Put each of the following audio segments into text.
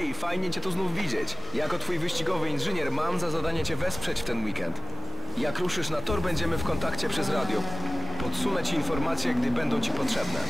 Hej, fajnie cię tu znów widzieć. Jako twój wyścigowy inżynier mam za zadanie cię wesprzeć w ten weekend. Jak ruszysz na tor, będziemy w kontakcie przez radio. Podsunę ci informacje, gdy będą ci potrzebne.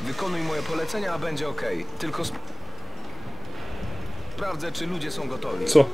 Wykonuj moje polecenia, a będzie ok. Tylko sp- sprawdzę, czy ludzie są gotowi. Co?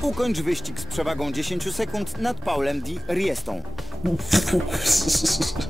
Ukończ wyścig z przewagą 10 sekund nad Paulem Di Riestą.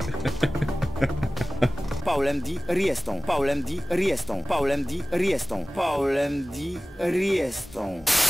Paulem Di Riestą. Paulem Di Riestą. Paulem Di Riestą. Paulem Di Riestą.